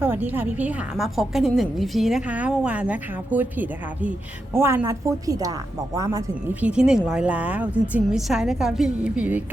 สวัสดีค่ะพี่พี่ๆค่ะมาพบกันอีกหนึ่ง EP นะคะเมื่อวานนะคะพูดผิดนะคะพี่เมื่อวานนัดพูดผิดอะบอกว่ามาถึง EP ที่ 100 แล้ว จริง ๆ ไม่ใช่นะคะพี่ EP ที่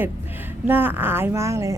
91น่าอายมากเลย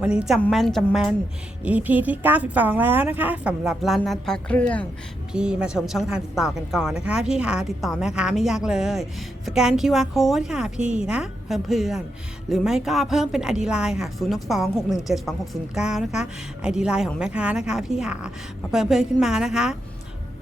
วันนี้จำแม่นจำแม่น EP ที่92แล้วนะคะสำหรับร้านนัดพักเครื่อง พี่มาชมช่องทางติดต่อกันก่อนนะคะ พี่คะติดต่อแม่ค้าไม่ยากเลย สแกน QR code ค่ะพี่นะ เพิ่มเพื่อน หรือไม่ก็เพิ่มเป็น ID Line ค่ะ0 2 2 6 1 7 2 6 0 9 นะคะ ID Line ของแม่ค้านะคะพี่หามาเพิ่มเพื่อนขึ้นมานะคะ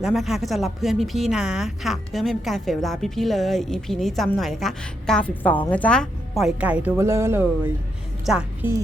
แล้วแม่ค้าก็จะรับเพื่อนพี่ๆนะค่ะเพื่อไม่ให้เป็นการเสียเวลาพี่ๆเลย EP นี้จำหน่อยนะคะ92นะจ๊ะ ปล่อยไก่ตัวเบลอเลยจ้ะพี่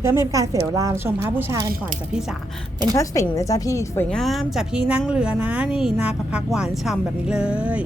เพื่อไม่เป็นการเสียเวลามชมพระบูชากันก่อนจ้ะพี่จ๋าเป็นพระสิงห์นะจ๊ะพี่สวยงามจ้ะพี่นั่งเรือนะนี่นาพระพักหวานฉ่ำแบบนี้เลย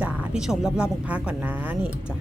จ้ะพี่ชมรอบๆองค์พระก่อนนะนี่จ้ะ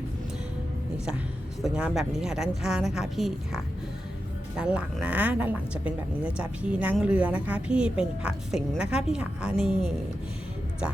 นี่จ้ะสวยงามแบบนี้ค่ะด้านข้างนะคะ พี่ค่ะ ด้านหลังนะ ด้านหลังจะเป็นแบบนี้นะจ๊ะพี่นั่งเรือนะคะ พี่เป็นพระสิงห์นะคะ พี่ขานี่จ้ะ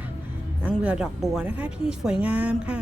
นั่งเรือดอกบัวนะคะพี่สวยงามค่ะ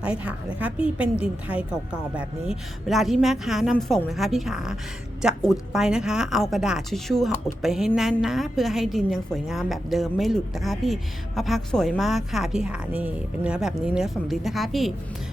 ใต้ฐานนะคะ พี่เป็นดินไทยเก่าๆแบบนี้ เวลาที่แม่ค้านำส่งนะคะพี่ขาจะอุดไปนะคะ เอากระดาษชิชชู่ค่ะอุดไปให้แน่นนะ เพื่อให้ดินยังสวยงามแบบเดิมไม่หลุดนะคะ พี่พระพักสวยมากค่ะพี่ขานี่เป็นเนื้อแบบนี้เนื้อสำริดนะคะ พี่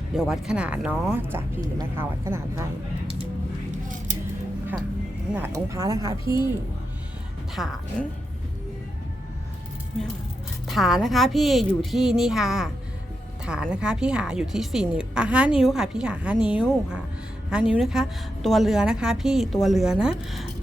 เดี๋ยววัดขนาดเนาะจ้ะพี่แม่ค้าวัดขนาดให้ค่ะขนาดองค์พระนะคะพี่ฐานไม่เอา ฐานนะคะพี่อยู่ที่นี่ค่ะ ฐานนะคะพี่หาอยู่ที่สี่นิ้วอะห้านิ้วค่ะ พี่หาห้านิ้วค่ะห้านิ้วนะคะ ตัวเรือนะคะ พี่ตัวเรือนะ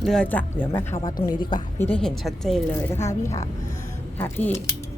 เรือจะเดี๋ยวแม่ค้าวัดตรงนี้ดีกว่า พี่ได้เห็นชัดเจนเลยนะคะพี่ค่ะค่ะพี่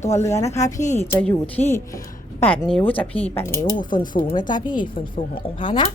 ตัวเรือนะคะพี่จะอยู่ที่8นิ้วจะพี่8นิ้วส่วนสูงนะจ๊ะพี่ส่วนสูงขององค์พระนะ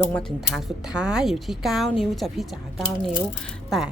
ลงมาถึงฐานสุดท้ายอยู่ที่ 9 นิ้วจะพี่จ๋า9นิ้ว แต่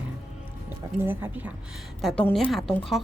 เดี๋ยวแป๊บนึงนะคะพี่ค่ะ แต่ตรงนี้ค่ะตรงข้อ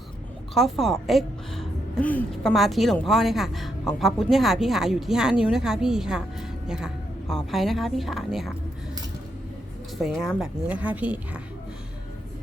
ข้อศอกเอ็กประมาธิหลวงพ่อเนี่ยค่ะ ของพระพุทธเนี่ยค่ะ พี่ขาอยู่ที่5นิ้วนะคะ พี่ค่ะเนี่ยค่ะขออภัยนะคะ พี่ขาเนี่ยค่ะ สวยงามแบบนี้นะคะ พี่ค่ะ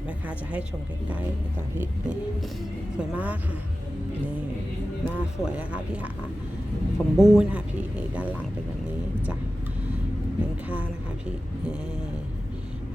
แม่ค้าจะให้ชมใกล้ๆตอนที่นี่สวยมากค่ะนี่หน้าสวยนะคะ พี่ขาสมบูรณ์ค่ะ พี่นี่ด้านหลังเป็นแบบนี้จ้ะด้านข้างนะคะ พี่นี่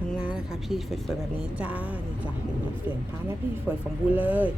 ข้างหน้านะคะพี่สวยๆแบบนี้จ้านี่จ้ะเสียงพระนะพี่สวยสมบูรณ์เลย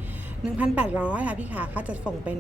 1,800 ค่ะพี่ขาค่าจัดส่งเป็น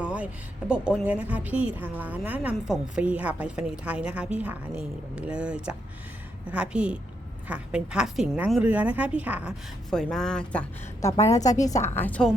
1,900 ระบบโอนเงินนะคะ พี่ทางร้านนะนำส่งฟรีค่ะไปรษณีไทยนะคะ พี่ขานี่แบบนี้เลยจ้ะนะคะพี่ค่ะ เป็นพระสิงห์นั่งเรือนะคะ พี่ขาสวยมากจ้ะต่อไปนะจ๊ะพี่จ๋าชม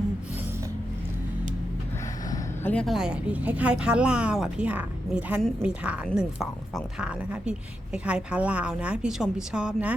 เขาเรียกอะไรอะพี่คล้ายๆพัดลาวอะพี่ค่ะมีท่านมีฐานหนึ่งสองสองฐานนะคะ พี่คล้ายๆพัดลาวนะ พี่ชมพี่ชอบนะ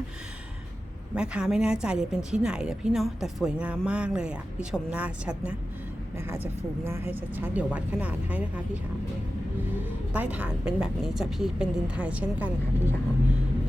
แม่ค้าไม่แน่ใจจะเป็นที่ไหนเดี๋ยวพี่เนาะแต่สวยงามมากเลยอะพี่ชมหน้าชัดนะนะคะ จะฟูมหน้าให้ชัดๆเดี๋ยววัดขนาดให้นะคะพี่ขาใต้ฐานเป็นแบบนี้จะพี่เป็นดินไทยเช่นกันค่ะพี่ขา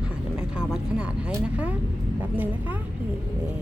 ค่ะเดี๋ยวแม่ค้าวัดขนาดให้นะคะแบบหนึ่งนะคะพี่นี่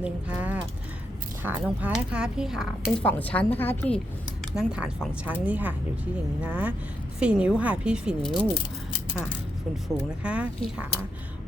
หนึ่งค่ะ ฐานรองพระนะคะพี่ค่ะ เป็นสองชั้นนะคะพี่นั่งฐานสองชั้นนี่ค่ะ อยู่ที่อย่างนี้นะสี่นิ้วค่ะพี่สี่นิ้วค่ะส่นสูงนะคะพี่ขา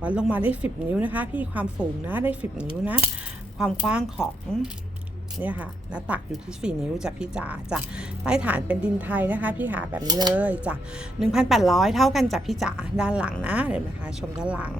วัดลงมาได้สิบนิ้วนะคะ พี่ความสูงนะได้สิบนิ้วนะ ความกว้างของเนี่ยค่ะหน้าตักอยู่ที่ 4 นิ้วจ้ะพี่จ๋าจ้ะใต้ฐานเป็นดินไทยนะคะ พี่หาแบบนี้เลยจ้ะ1,800 เท่ากันจ้ะพี่จ๋าด้านหลังนะเดี๋ยวนะคะชมด้านหลัง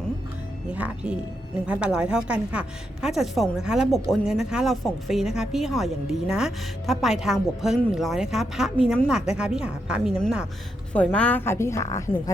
นี่ค่ะพี่ 1,800 เท่ากันค่ะ ค่าจัดส่งนะคะ ระบบโอนเงินนะคะ เราส่งฟรีนะคะ พี่ห่ออย่างดีนะ ถ้าไปลายทางบวกเพิ่ม 100 นะคะ พระมีน้ำหนักนะคะ พี่ขาพระมีน้ำหนัก สวยมากค่ะพี่ขา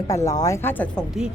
1,800 ค่าจัดส่งที่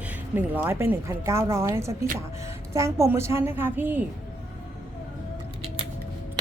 100 เป็น 1,900นะจ๊ะพี่จ๋า แจ้งโปรโมชั่นนะคะพี่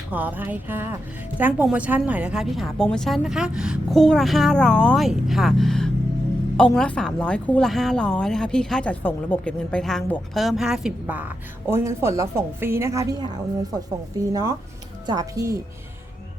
ขออภัยค่ะ แจ้งโปรโมชั่นหน่อยนะคะ พี่ขาโปรโมชั่นนะคะ คู่ละ500 ค่ะ องค์ละ 300 คู่ละ 500 นะคะ พี่ค่าจัดส่งระบบเก็บเงินไปทางบวกเพิ่ม 50 บาท โอนเงินสดเราส่งฟรีนะคะพี่ค่ะโอนเงินสดส่งฟรีเนาะจ้าพี่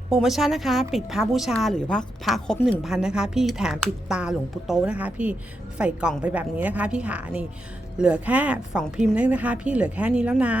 โปรโมชั่นนะคะ ปิดพระบูชาหรือพระพระครบ1,000นะคะ พี่แถมปิดตาหลวงปู่โตนะคะ พี่ใส่กล่องไปแบบนี้นะคะ พี่ขานี่เหลือแค่2พิมพ์นั่นนะคะ พี่เหลือแค่นี้แล้วนะ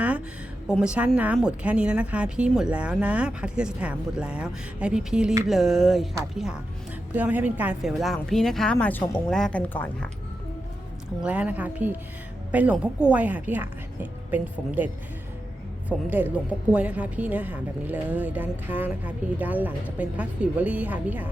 โปรโมชั่นนะหมดแค่นี้แล้วนะคะ พี่หมดแล้วนะพักที่จะแถมหมดแล้ว ให้พี่พี่รีบเลยค่ะพี่ค่ะ เพื่อไม่ให้เป็นการเสียเวลาของพี่นะคะ มาชมองค์แรกกันก่อนค่ะ องค์แรกนะคะ พี่เป็นหลวงพ่อกลวยค่ะพี่ค่ะนี่เป็นสมเด็จสมเด็จหลวงพ่อกลวยนะคะ พี่เนื้อหาแบบนี้เลย ด้านข้างนะคะ พี่ด้านหลังจะเป็นพระศิวลีค่ะพี่ค่ะ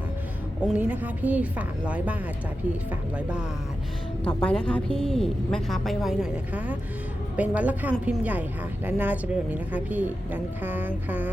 องค์นี้นะคะ พี่ฝามร้อยบาทจ้ะพี่ฝามร้อยบาท ต่อไปนะคะ พี่แม่ค้าไปไวหน่อยนะคะ เป็นวัดระฆังพิมพ์ใหญ่ค่ะ ด้านหน้าจะเป็นแบบนี้นะคะ พี่ด้านข้างค่ะ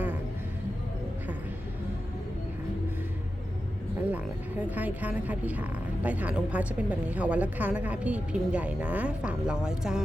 านหลังนะคะข้างอีกข้างนะคะพี่ขาใต้ฐานองค์พระจะเป็นแบบนี้ค่ะวัดระฆังนะคะ พี่พิมพ์ใหญ่นะสามร้อยจ้า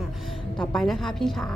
ต่อไปนะคะพี่ขา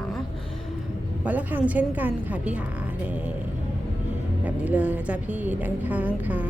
วัดระฆังเช่นกันค่ะพี่ขาเนี่ยแบบนี้เลยนะจ๊ะพี่ด้านข้างค่ะ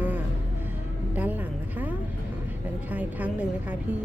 ด้านหลังนะคะค่ะด้านข้างอีกครั้งหนึ่งนะคะ พี่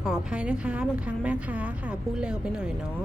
ขออภัยนะคะบางครั้งแม่ค้าค่ะพูดเร็วไปหน่อยเนาะ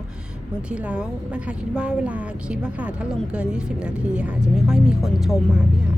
บางทีแล้วแม่ค้าคิดว่าเวลาคลิปอะค่ะ ถ้าลงเกิน 20 นาทีค่ะ จะไม่ค่อยมีคนชมมาพี่ค่ะ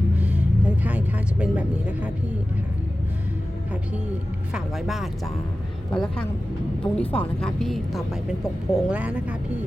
ด้านข้างอีกข้างจะเป็นแบบนี้นะคะพี่ ค่ะค่ะพี่300บาทจ้าวันละครั้งตรงที่สองนะคะ พี่ต่อไปเป็นปกโพงแล้วนะคะ พี่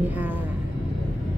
นี่ค่ะ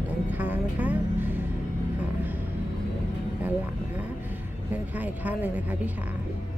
ด้านข้างนะคะค่ะด้านหลังนะคะด้านข้างอีกข้างหนึ่งนะคะ พี่ขา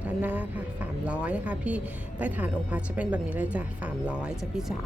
ด้านหน้าค่ะ300นะคะ พี่ใต้ฐานองค์พระจะเป็นแบบนี้เลยจ้ะ300จ้ะพี่จ๋า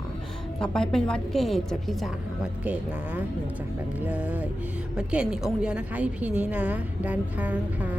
ต่อไปเป็นวัดเกตจ้ะพี่จ๋าวัดเกตนะหนึ่งจ้ะแบบนี้เลย วัดเกตมีองค์เดียวนะคะ EP นี้นะ ด้านข้างค่ะ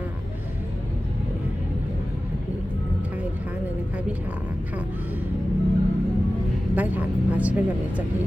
จะเป็นแบบนี้จ้ะพี่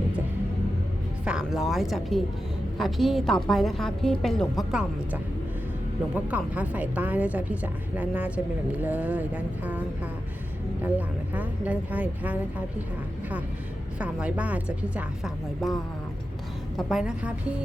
นี่จ้ะ300จ้ะพี่ ค่ะพี่ต่อไปนะคะ พี่เป็นหลวงพ่อกล่อมจ้ะหลวงพ่อกล่อมพระสายใต้นะจ๊ะพี่จ๋าด้านหน้าจะเป็นแบบนี้เลย ด้านข้างค่ะ ด้านหลังนะคะ ด้านข้างอีกข้างนะคะ พี่ขาค่ะสามร้อยบาทจ้ะพี่จ๋าสามร้อยบาท ต่อไปนะคะพี่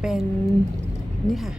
เป็นนี่ค่ะ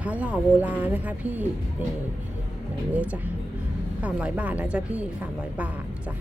พระหล่อโบราณนะคะ พี่นี่แบบนี้จ้ะสามร้อยบาทนะจ๊ะพี่สามร้อยบาทจ้ะ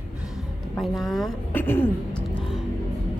ไปนะ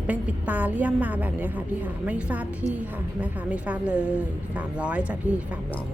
เป็นปิดตาเลี่ยมมาแบบนี้ค่ะพี่ค่ะไม่ฟาดที่ค่ะแม่ค้าไม่ฟาดเลย300จ้ะพี่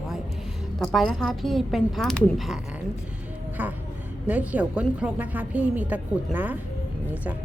300ต่อไปนะคะพี่เป็นผ้าขุนแผนค่ะ เนื้อเขียวก้นครกนะคะ พี่มีตะกุดนะนี้จ้ะ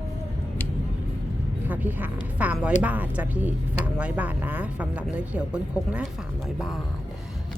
ค่ะพี่ค่ะ300บาทจ้ะพี่300บาทนะสำหรับเนื้อเขียวก้นครกนะ300บาท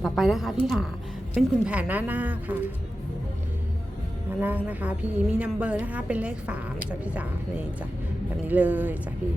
ต่อไปนะคะพี่ค่ะเป็นขุนแผนหน้าหน้าค่ะ หน้าหน้านะคะ พี่มีนัมเบอร์นะคะ เป็นเลขสามจ้ะพี่จ๋านี่จ้ะแบบนี้เลยจ้ะพี่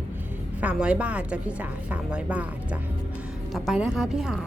สามร้อยบาทจ้ะพี่จ๋าสามร้อยบาทจ้ะต่อไปนะคะพี่หา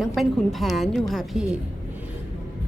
ยังเป็นขุนแผนอยู่ค่ะพี่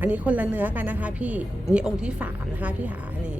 อันนี้คนละเนื้อกันนะคะ พี่นี่องค์ที่สามนะคะพี่หานี่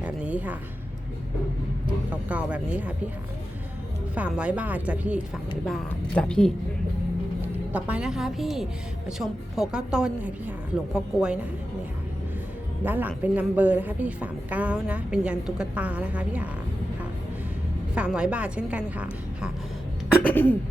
แบบนี้ค่ะเก่าๆแบบนี้ค่ะพี่หาสามร้อยบาทจ้ะพี่สามร้อยบาทจ้ะพี่ต่อไปนะคะพี่มาชมโพเก้าต้นค่ะพี่หาหลวงพ่อกลวยนะนี่ค่ะ ด้านหลังเป็นนัมเบอร์นะคะพี่สามเก้านะ เป็นยันตุ๊กตานะคะพี่หาค่ะสามร้อยบาทเช่นกันค่ะค่ะ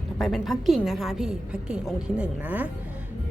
ต่อไปเป็นพักกิ่งนะคะ พี่พักกิ่งองค์ที่หนึ่งนะ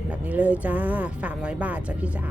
แบบนี้เลยจ้าสามร้อยบาทจ้ะพี่จ๋า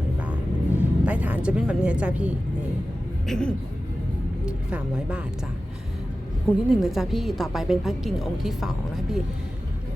ร้อยบาท ใต้ฐานจะเป็นแบบนี้จ้าพี่นี่สามร้อยบาทจ้ะองค์ที่หนึ่งนะจ๊ะพี่ ต่อไปเป็นพักกิ่งองค์ที่สองนะพี่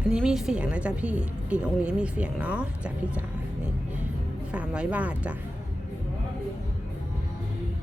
อันนี้มีเสียงนะจ๊ะพี่ กิ่งองค์นี้มีเสียงเนาะจ้ะพี่จ๋า นี่สามร้อยบาทจ้ะ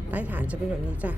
ใต้ฐานจะเป็นแบบนี้จ้ะ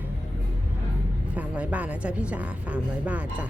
สามร้อยบาทนะจ๊ะพี่จ๋าสามร้อยบาทจ้ะ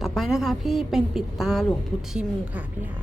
ต่อไปนะคะ พี่เป็นปิดตาหลวงพุทิมค่ะพี่หา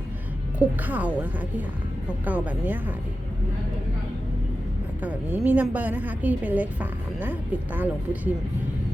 คุกเข่านะคะพี่หาเก่าแบบนี้ค่ะพี่เก่าแบบนี้มีนัมเบอร์นะคะ พี่เป็นเลขสามนะปิดตาหลวงพุทิม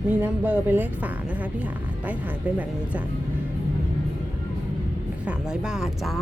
มีนัมเบอร์เป็นเลขสามนะคะ พี่หาใต้ฐานเป็นแบบนี้จ้ะสามร้อยบาทจ้า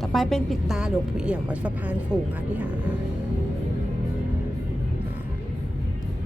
ต่อไปเป็นปิดตาหลวงปู่เอี่ยมวัดสะพานฝูงค่ะพี่หา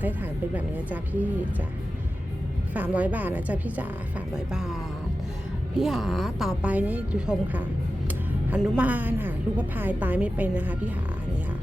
ใต้ฐานเป็นแบบนี้จ้ะพี่จ้ะสามร้อยบาทนะจ๊ะพี่จ๋าสามร้อยบาท พี่หาต่อไปนี่ดูชมค่ะหนุมานค่ะลูกพระพายตายไม่เป็นนะคะ พี่หานี่ค่ะ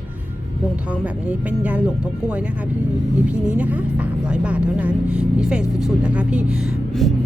ลงทองแบบนี้เป็นยันหลวงพ่อกลวยนะคะ พี่ EP นี้นะคะสามร้อยบาทเท่านั้นพิเศษสุดๆนะคะ พี่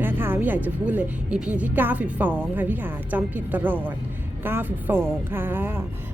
นะคะพี่อยากจะพูดเลย EP ที่เก้าสิบสองค่ะพี่ขาจำผิดตลอดเก้าสิบสองค่ะ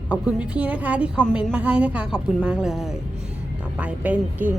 ขอบคุณพี่ๆนะคะ ที่คอมเมนต์มาให้นะคะ ขอบคุณมากเลย ไปเป็นกิ่ง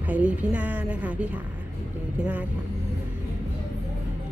ไพรีพินานะคะพี่ขาไพรีพินาค่ะ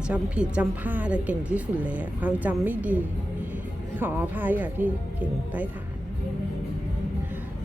จำผิดจำพลาดแต่เก่งที่สุดเลยความจำไม่ดี ขออภัยค่ะพี่เก่งใต้ฐาน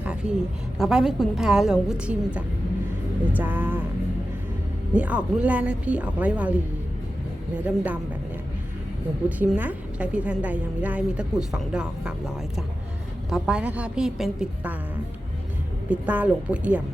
ค่ะพี่ต่อไปเป็นคุณแพรหลวงพุทิมจ้ะดูจ้า นี่ออกรุ่นแรกนะพี่ออกไรวาลีเนื้อดำๆแบบเนี้ยหลวงพุทิมนะใช้พี่ท่านใดยังไม่ได้มีตะกรุดสองดอกสามร้อยจ้ะต่อไปนะคะพี่เป็นปิดตา ปิดตาหลวงปู่เอี่ยม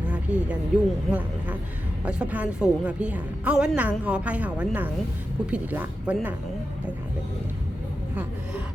นะคะพี่ยันยุ่งข้างหลังนะคะวัดสะพานสูงอะพี่ค่ะเอาวันหนังขออภัยค่ะวันหนังพูดผิดอีกละวันหนังต่างหากแบบนี้ค่ะ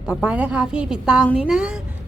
ต่อไปนะคะ พี่ปิดตาตรงนี้นะ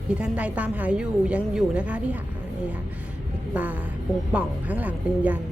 พี่ท่านใดตามหาอยู่ยังอยู่นะคะพี่หานี่ค่ะปิดตาปุงป่องข้างหลังเป็นยัน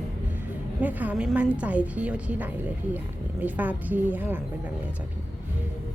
แม่ค้าไม่มั่นใจที่ว่าที่ไหนเลยพี่อะไม่ทราบที่ข้างหลังเป็นแบบนี้จ้ะพี่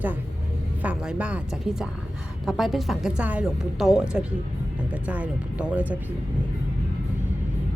จ้ะ สามร้อยบาทจ้ะพี่จ๋าต่อไปเป็นสังกระจายหลวงปู่โต๊ะจ้ะพี่สังกระจายหลวงปู่โต๊ะแล้วจ้ะพี่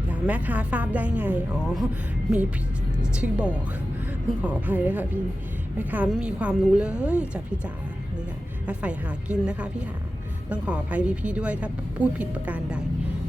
แล้วแม่ค้าทราบได้ไงอ๋อมีพี่ชื่อบอกต้องขออภัยด้วยค่ะพี่แม่ค้าไม่มีความรู้เลยจ้ะพี่จ๋านี่ค่ะถ้าใส่หากินนะคะพี่หาต้องขออภัยพี่ๆด้วยถ้าพูดผิดประการใด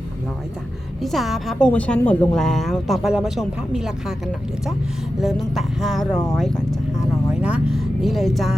สามร้อยจ้ะพี่จ๋าพระโปรโมชั่นหมดลงแล้ว ต่อไปเรามาชมพระมีราคากันหน่อยเดี๋ยวจ้ะเริ่มตั้งแต่ 500 ก่อนจ้ะ 500 นะ นี่เลยจ้า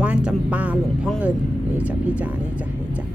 ว่านจำปาหลวงพ่อเงิน นี่จ้ะพี่จ๋านี่จ้ะนี่จ้ะ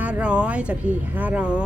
500จ้ะพี่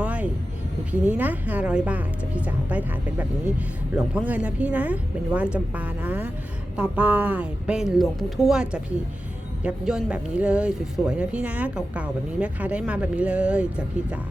500มีพี่นี้นะ 500 บาทจ้ะพี่จ๋าใต้ฐานเป็นแบบนี้ หลวงพ่อเงินนะพี่นะ เป็นว่านจำปานะ ต่อไปเป็นหลวงปู่ทวดจ้ะพี่ยับย่นแบบนี้เลยสวยๆนะพี่นะ เก่าๆแบบนี้แม่ค้าได้มาแบบนี้เลยจาพี่จ๋า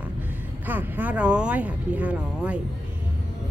ค่ะ 500ค่ะพี่ 500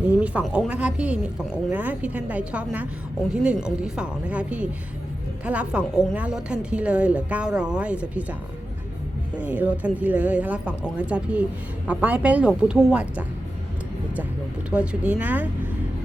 นี่มีสององค์นะคะ พี่มีสององค์นะ พี่ท่านใดชอบนะ องค์ที่หนึ่งองค์ที่สองนะคะ พี่ถ้ารับสององค์นะลดทันทีเลยเหลือ900จ้ะพี่จ๋านี่ลดทันทีเลยถ้ารับสององค์นะจ๊ะพี่ต่อไปเป็นหลวงปู่ทวดจ้ะนี่จ้ะหลวงปู่ทวดชุดนี้นะ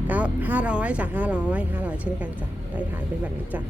เก้าห้าร้อยจ้ะห้าร้อยห้าร้อยเช่นกันจ้ะได้ฐานเป็นแบบนี้จ้ะ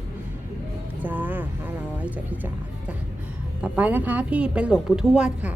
จ้าห้าร้อยจ้ะพี่จ๋าจ้ะต่อไปนะคะ พี่เป็นหลวงปู่ทวดค่ะ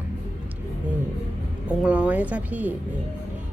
นี่องค์ร้อยจ้ะพี่นี่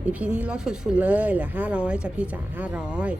อีพีนี้ลดฝุดๆเลยเหลือห้าร้อยจ้ะพี่จ๋าห้าร้อย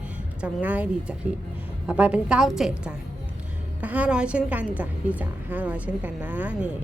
จำง่ายดีจ้ะพี่ต่อไปเป็นเก้าเจ็ดจ้ะก็ห้าร้อยเช่นกันจ้ะพี่จ๋าห้าร้อยเช่นกันนะนี่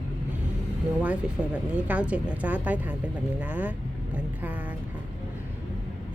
เนื้อวายสวยๆแบบนี้เก้าเจ็ดนะจ๊ะใต้ฐานเป็นแบบนี้นะด้านข้างค่ะ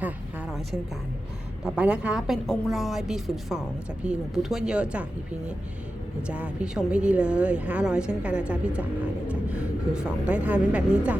ค่ะห้าร้อยเช่นกัน ต่อไปนะคะเป็นองค์รอยบีศูนย์สองจ้ะพี่หลวงปู่ทวดเยอะจ้ะอีพีนี้นะจ้าพี่ชมให้ดีเลยห้าร้อยเช่นกันนะจ๊ะพี่จ๋าเนี่ยจ้ะศูนย์สองใต้ทานเป็นแบบนี้จ้ะ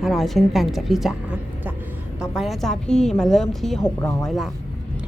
500 เช่นกันจ้ะพี่จ๋าจ้ะต่อไปนะจ๊ะพี่มาเริ่มที่ 600 ละ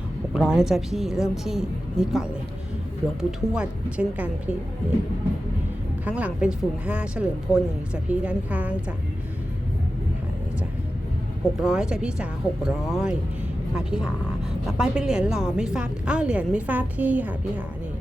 600นะจ๊ะพี่เริ่มที่นี่ก่อนเลยหลวงปู่ทวดเช่นกันพี่ข้างหลังเป็นศูนย์ห้าเฉลิมพลอย่างนี้จ้ะพี่ด้านข้างจ้ะนี่จ้ะหกร้อยจ้ะพี่จ๋าหกร้อยค่ะพี่หาต่อไปเป็นเหรียญหล่อไม่ฟาดอ้าเหรียญไม่ฟาดที่ค่ะพี่หาเนี่ย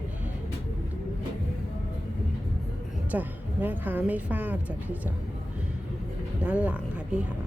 จ้ะแม่ค้าไม่ฟาดจ้ะพี่จ๋า ด้านหลังค่ะพี่หา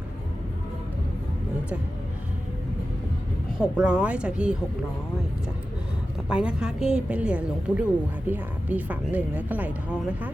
นี่จ้ะหกร้อยจ้ะพี่หกร้อยจ้ะต่อไปนะคะพี่เป็นเหรียญหลวงปู่ดูค่ะพี่หาปีฝามหนึ่งแล้วก็ไหลทองนะคะ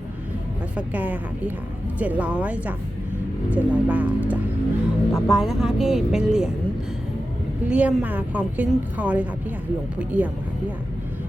วัดสแกค่ะพี่หาเจ็ดร้อยจ้ะเจ็ดร้อยบาทจ้ะต่อไปนะคะพี่เป็นเหรียญเลี่ยมมาพร้อมขึ้นคอเลยค่ะพี่อะหลวงปู่เอี่ยมค่ะพี่อะ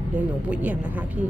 เหรียญหลวงปู่เอี่ยมนะคะ พี่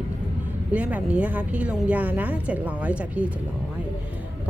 เลี่ยมแบบนี้นะคะ พี่ลงยานะเจ็ดร้อยจ้ะพี่เจ็ดร้อย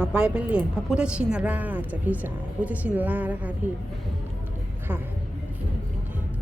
ต่อไปเป็นเหรียญพระพุทธชินราชจ้ะพี่จ๋าพุทธชินราชนะคะพี่ค่ะ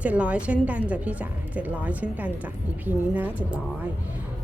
เจ็ดร้อยเช่นกันจ้ะพี่จ๋าเจ็ดร้อยเช่นกันจ้ะ EP นี้นะเจ็ดร้อย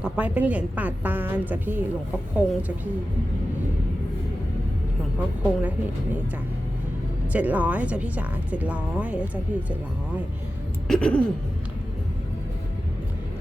ต่อไปเป็นเหรียญป่าตาลจ้ะพี่หลวงพ่อคงจ้ะพี่หลวงพ่อคงนะพี่นี่จ้ะเจ็ดร้อยจ้ะพี่จ๋าเจ็ดร้อยจ้ะพี่เจ็ดร้อย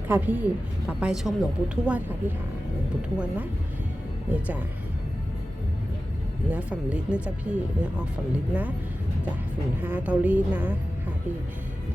ค่ะพี่ต่อไปชมหลวงปู่ทวดค่ะพี่ค่ะหลวงปู่ทวดนะนี่จ้ะ เนื้อสำลิดนะจ๊ะพี่ เนื้อออกสำลิดนะจ้ะฝืนห้าเตารีดนะค่ะพี่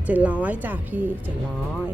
เจ็ดร้อยจ้ะพี่เจ็ดร้อย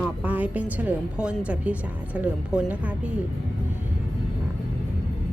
ต่อไปเป็นเฉลิมพลจ้ะพี่จ๋าเฉลิมพลนะคะพี่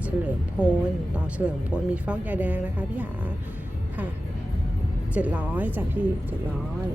เฉลิมพลต่อเฉลิมพลมีฟอกยาแดงนะคะพี่หาค่ะเจ็ดร้อยจ้ะพี่เจ็ดร้อย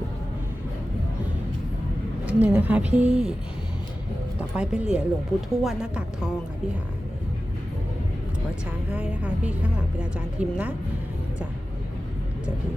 หนึ่งนะคะพี่ต่อไปเป็นเหรียญหลวงปู่ทวดหน้ากากทองค่ะพี่หา วัดช้างให้นะคะ พี่ข้างหลังเป็นอาจารย์ทิมนะจ้ะจะพี่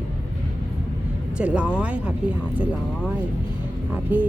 เจ็ดร้อยค่ะพี่หาเจ็ดร้อยค่ะพี่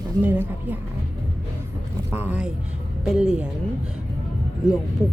แป๊บนึงนะคะพี่หาต่อไปเป็นเหรียญหลวงปู่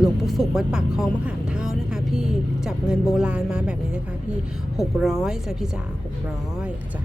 หลวงปู่สุขวัดปากคลองมะขามเท่านะคะ พี่จับเงินโบราณมาแบบนี้นะคะ พี่หกร้อยจ้ะพี่จ๋าหกร้อยจ้ะ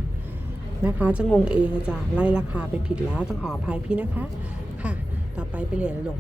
นะคะ จะงงเองจ้ะไล่ราคาไปผิดแล้วต้องขออภัยพี่นะคะค่ะ ต่อไปเป็นเหรียญหลวง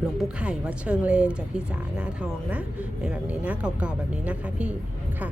หลวงปู่ไข่วัดเชิงเลนจ้ะพี่จ๋าหน้าทองนะเป็นแบบนี้นะเก่าๆแบบนี้นะคะพี่ค่ะ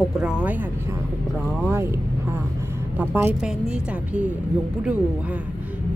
หกร้อยค่ะพี่ค่ะหกร้อยค่ะ ต่อไปเป็นนี่จ้ะพี่หลวงปู่ดูค่ะ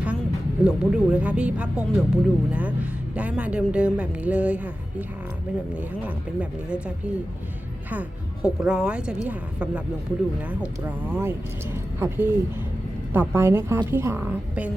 ข้างหลวงปู่ดูนะคะพี่พระพรมหลวงปู่ดูนะ ได้มาเดิมๆแบบนี้เลยค่ะพี่ขาเป็นแบบนี้ข้างหลังเป็นแบบนี้นะจ๊ะพี่ ค่ะหกร้อยจะพี่ขาสำหรับหลวงปู่ดูนะหกร้อยค่ะพี่ต่อไปนะคะพี่ขาเป็น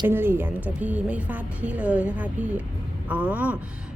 เป็นเหรียญจะพี่ไม่ฟาดที่เลยนะคะพี่อ๋อ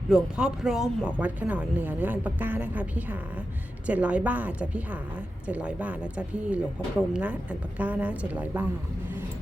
หลวงพ่อพรหมออกวัดขนอนเหนือเนื้ออันปาก้านะคะพี่ขาเจ็ดร้อยบาทจ้ะพี่ขาเจ็ดร้อยบาทนะจ๊ะพี่หลวงพ่อพรมนะอันปาก้านะเจ็ดร้อยบาท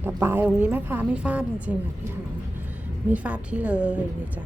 ต่อไปองค์นี้แม่ค้าไม่ฟาดจริงๆค่ะพี่ขาไม่ฟาดที่เลยนี่จ้ะ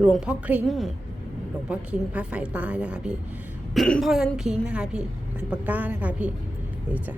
หลวงพ่อคริ้งหลวงพ่อคิงพระฝ่ายใต้นะคะ พี่พ่อท่านคิงนะคะ พี่อันปาก้านะคะ พี่นี่จ้ะ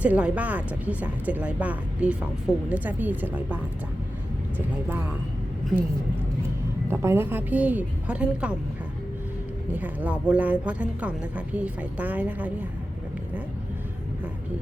เจ็ดร้อยบาทจ้ะพี่จ๋าเจ็ดร้อยบาทปีสองฟูนะจ๊ะพี่เจ็ดร้อยบาทจ้ะเจ็ดร้อยบาทต่อไปนะคะ พี่พ่อท่านกล่อมค่ะ นี่ค่ะหล่อโบราณพ่อท่านกล่อมนะคะ พี่ฝ่ายใต้นะคะพี่ค่ะแบบนี้นะค่ะพี่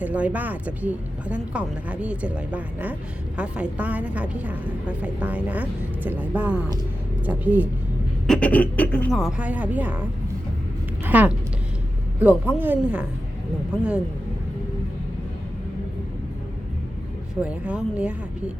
จ็ดร้อยบาทจ้ะพี่ เพราะท่านกล่องนะคะพี่เจ็ดร้อยบาทนะพัดฝ่ายใต้นะคะพี่ค่ะพัดฝ่ายใต้นะเจ็ดร้อยบาทจ้ะพี่ ขออภัยค่ะพี่ค่ะค่ะ หลวงพ่อเงินค่ะ หลวงพ่อเงิน สวยนะคะองค์นี้ค่ะพี่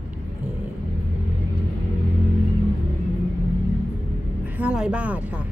ห้าร้อยบาทค่ะ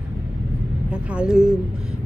นะคะ ลืม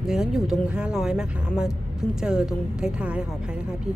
เนื้ออยู่ตรงห้าร้อยนะคะมาเพิ่งเจอตรงท้ายๆขออภัยนะคะพี่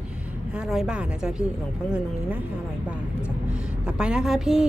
ห้าร้อยบาทนะจ๊ะพี่หลวงพ่อเงินตรงนี้นะห้าร้อยบาทจ้ะต่อไปนะคะพี่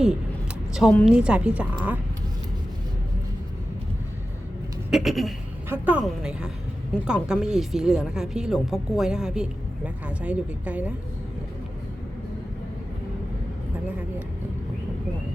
ชมนี่จ้ะพี่จ๋าพระกล่องหน่อยค่ะเป็นกล่องกำมะหยี่สีเหลืองนะคะ พี่หลวงพ่อกล้วยนะคะพี่แม่ขาใช้ดูใกล้ๆนะนั่นนะคะพี่อกล้วย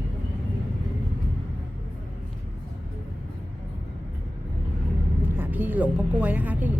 ค่ะพี่หลวงพ่อกล้วยนะคะ พี่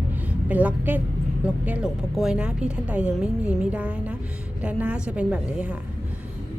เป็นล็อกเก็ตล็อกเก็ตหลวงพ่อกลวยนะ พี่ท่านใดยังไม่มีไม่ได้นะ ด้านหน้าจะเป็นแบบนี้ค่ะ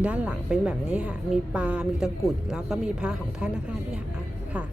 ด้านหลังเป็นแบบนี้ค่ะ มีปลา มีตะกรุด แล้วก็มีพระของท่านนะคะพี่ค่ะค่ะ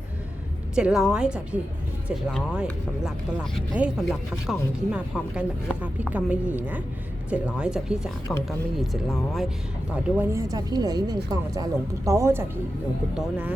เจ็ดร้อยจ้ะพี่เจ็ดร้อยสำหรับตลับเอ้ยสำหรับพักกล่องที่มาพร้อมกันแบบนี้นะคะพี่กำมะหยี่นะเจ็ดร้อยจ้ะพี่จ๋ากล่องกำมะหยี่เจ็ดร้อยต่อด้วยเนี่ยจ้ะพี่เหลืออีกหนึ่งกล่องจ้ะหลวงปู่โตจ้ะพี่หลวงปู่โตนะ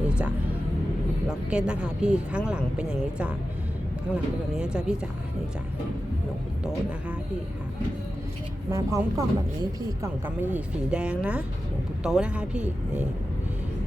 นี่จ้ะล็อกเก็ตนะคะ พี่ข้างหลังเป็นอย่างนี้จ้ะ ข้างหลังเป็นแบบนี้จ้ะพี่จ๋านี่จ้ะหลวงปู่โตนะคะพี่ค่ะ มาพร้อมกล่องแบบนี้พี่กล่องกำมะหยี่สีแดงนะหลวงปู่โตนะคะพี่นี่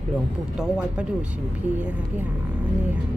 หลวงปู่โตวัดประดู่ชิวพีนะคะพี่หานี่ค่ะ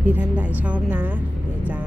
พี่ท่านใดชอบนะนี่จ้า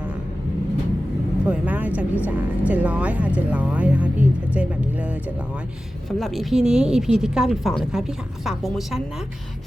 สวยมากเลยจ้ะพี่จ๋าเจ็ดร้อยค่ะเจ็ดร้อยนะคะพี่ชัดเจนแบบนี้เลยเจ็ดร้อยสำหรับ EP นี้ EP ที่เก้าสิบสองนะคะพี่ค่ะฝากโปรโมชั่นนะ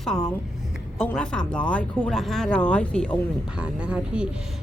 สอง องค์ละ 300 คู่ละ 500ฟรีองค์ 1,000 นะคะพี่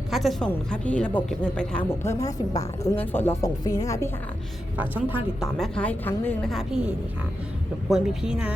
ค่าจะส่งนะคะพี่ระบบเก็บเงินปลายทางบวกเพิ่ม 50 บาทเงินสดเราส่งฟรีนะคะพี่ค่ะฝากช่องทางติดต่อแม่ค้าอีกครั้งหนึ่งนะคะพี่นี่ค่ะรบกวนพี่ๆนะ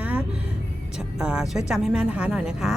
ช่วยจำให้แม่นะคะหน่อยนะคะ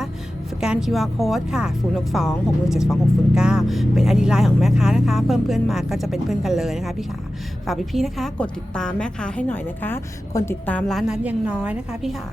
สแกน QR code ค่ะ 0 6 2 6 1 7 2 6 0 9 เป็น ID ไลน์ของแม่ค้านะคะ เพิ่มเพื่อนมาก็จะเป็นเพื่อนกันเลยนะคะพี่ขาฝากพี่ๆนะคะ กดติดตามแม่ค้าให้หน่อยนะคะ คนติดตามร้านนั้นยังน้อยนะคะ พี่ขา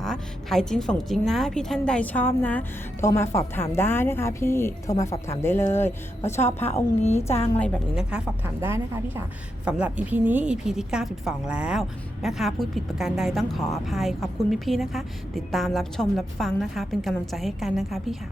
ขายจริงส่งจริงนะ พี่ท่านใดชอบนะ โทรมาสอบถามได้นะคะ พี่โทรมาสอบถามได้เลยว่าชอบพระองค์นี้จังอะไรแบบนี้นะคะ สอบถามได้นะคะพี่ค่ะสำหรับ EP นี้ EP ที่ 92 แล้ว นะคะ พูดผิดประการใดต้องขออภัย ขอบคุณพี่ๆนะคะ ติดตามรับชมรับฟังนะคะ เป็นกำลังใจให้กันนะคะพี่ขา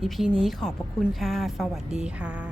EP นี้ขอบพระคุณค่ะ สวัสดีค่ะ